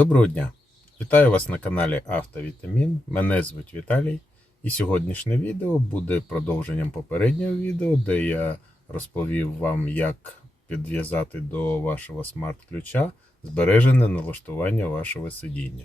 Доброго дня! Вітаю вас на каналі Автовітамін. Мене звуть Віталій. І сьогоднішнє відео буде продовженням попереднього відео, де я розповів вам, як підв'язати до вашого смарт-ключа збережене налаштування вашого сидіння.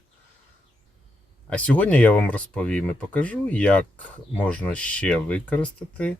А сьогодні я вам розповім і покажу, як можна ще використати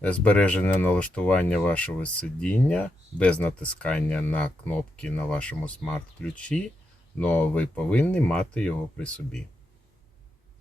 збережене налаштування вашого сидіння без натискання на кнопки на вашому смарт-ключі, але ви повинні мати його при собі.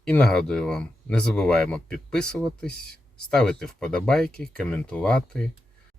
І нагадую вам, не забуваємо підписуватись, ставити вподобайки, коментувати,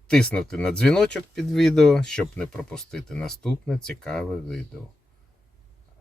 тиснути на дзвіночок під відео, щоб не пропустити наступне цікаве відео.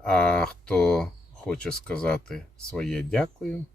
А хто хоче сказати своє дякую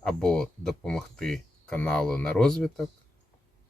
або допомогти каналу на розвиток,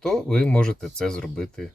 то ви можете це зробити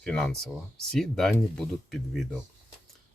фінансово. Всі дані будуть під відео.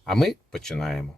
А ми починаємо.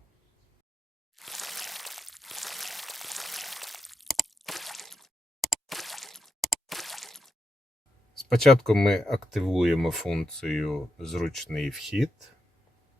Спочатку ми активуємо функцію зручний вхід.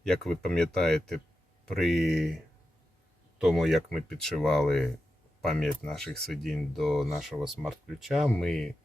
Як ви пам'ятаєте, при тому, як ми підшивали пам'ять наших сидінь до нашого смарт-ключа, ми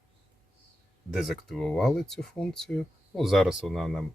дезактивували цю функцію. Ну, зараз вона нам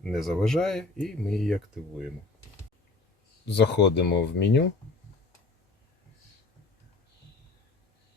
не заважає і ми її активуємо. Заходимо в меню.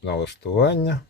Налаштування.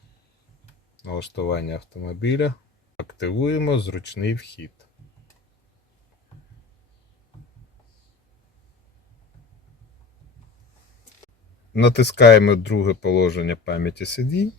Налаштування автомобіля. Активуємо зручний вхід. Натискаємо друге положення пам'яті сидінь,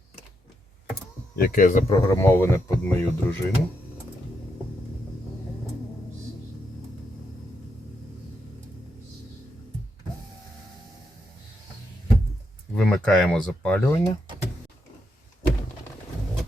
яке запрограмоване під мою дружину. Вимикаємо запалювання.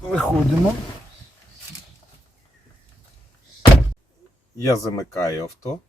Виходимо. Я замикаю авто.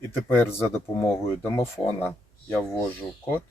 І тепер за допомогою домофона я ввожу код.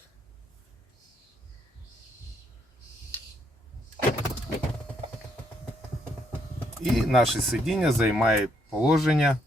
І наше сидіння займає положення,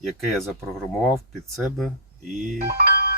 яке я запрограмував під себе і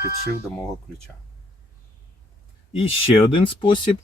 підшив до мого ключа. І ще один спосіб.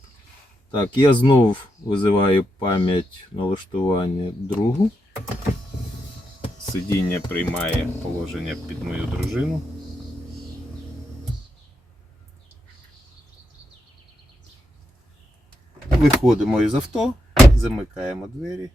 Так, я знов визиваю пам'ять налаштування другу. Сидіння приймає положення під мою дружину. Виходимо із авто, замикаємо двері,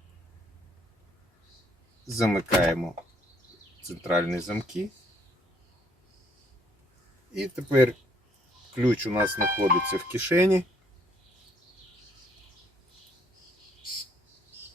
замикаємо центральні замки. І тепер ключ у нас знаходиться в кишені.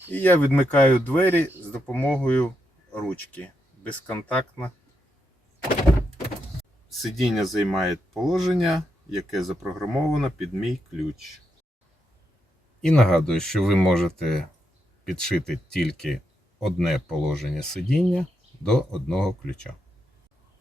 І я відмикаю двері з допомогою ручки безконтактно. Сидіння займає положення, яке запрограмовано під мій ключ. І нагадую, що ви можете підшити тільки одне положення сидіння до одного ключа.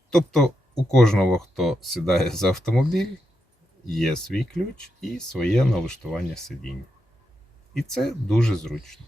Тобто у кожного, хто сідає за автомобіль, є свій ключ і своє налаштування сидіння. І це дуже зручно.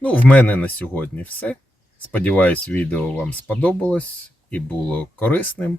Ну, в мене на сьогодні все. Сподіваюсь, відео вам сподобалось і було корисним.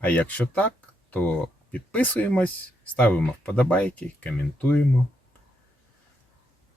А якщо так, то підписуємось, ставимо вподобайки, коментуємо.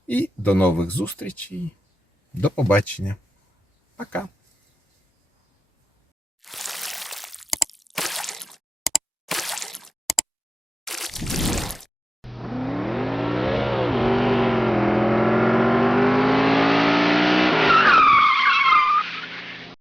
І до нових зустрічей. До побачення. Пока.